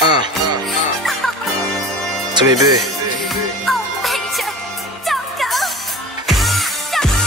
Uh. Timmy B.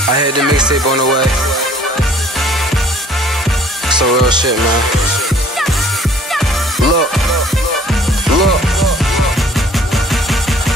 I had the mixtape on the way. Some real shit, man.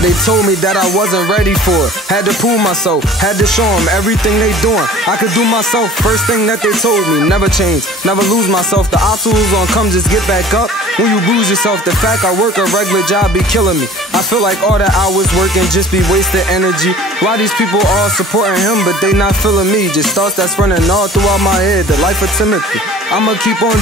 They told me that I wasn't ready for it. Had to prove myself, had to show them everything they doing. I could do myself, first thing that they told me. Never change, never lose myself. The obstacles gon' come, just get back up. When you bruise yourself, the fact I work a regular job be killing me. I feel like all the hours working just be wasted energy. Why these people all supporting him, but they not feeling me? Just thoughts that's running all throughout my head. The life of Timothy. I'ma keep on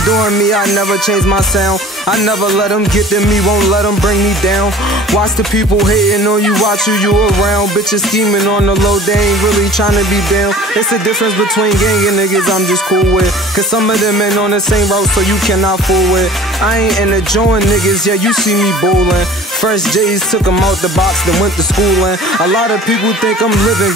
doing me, I never change my sound. I never let them get to me, won't let them bring me down. Watch the people hating on you, watch who you around. Bitches scheming on the low, they ain't really trying to be down. It's the difference between gang and niggas I'm just cool with. Cause some of them ain't on the same route, so you cannot fool with. I ain't joint niggas, yeah, you see me bowling. Fresh J's took them out the box, then went to school and a lot of people think I'm living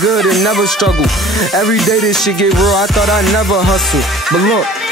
good and never struggle. Every day this shit get real, I thought I'd never hustle. But look,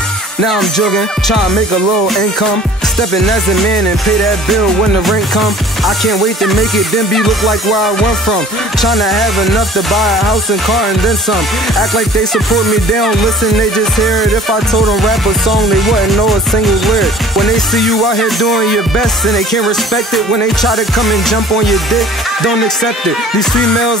now I'm jugging, trying to make a little income. Stepping as a man and pay that bill when the rent come. I can't wait to make it, then be look like where I went from. Trying to have enough to buy a house and car and then some. Act like they support me, they don't listen, they just hear it. If I told them rap a song, they wouldn't know a single lyric. When they see you out here doing your best and they can't respect it, when they try to come and jump on your dick, don't accept it. These females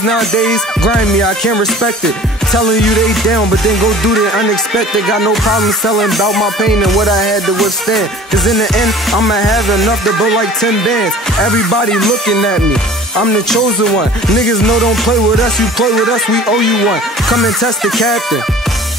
nowadays grind me, I can't respect it. Telling you they down, but then go do the unexpected. Got no problem selling about my pain and what I had to withstand. Cause in the end, I'ma have enough to blow like 10 bands. Everybody looking at me. I'm the chosen one. Niggas know don't play with us. You play with us, we owe you one. Come and test the captain.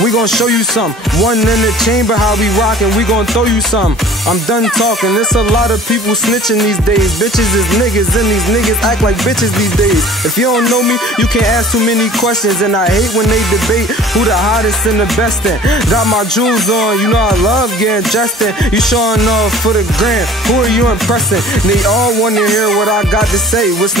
We gon' show you some. One in the chamber, how we rockin', we gon' throw you some. I'm done talking, it's a lot of people snitching these days. Bitches is niggas, and these niggas act like bitches these days. If you don't know me, you can't ask too many questions. And I hate when they debate who the hottest and the best in. Got my jewels on, you know I love getting dressed in. You showing off for the gram, who are you impressing? They all wanna hear what I got to say. What's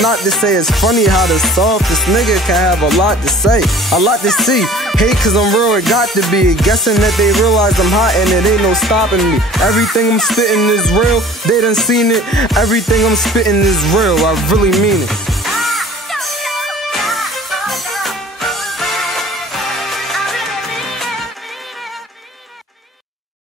not to say? It's funny how the softest nigga can have a lot to say, a lot to see. Hate cause I'm real, it got to be. Guessing that they realize I'm hot and it ain't no stopping me. Everything I'm spitting is real, they done seen it. Everything I'm spitting is real, I really mean it.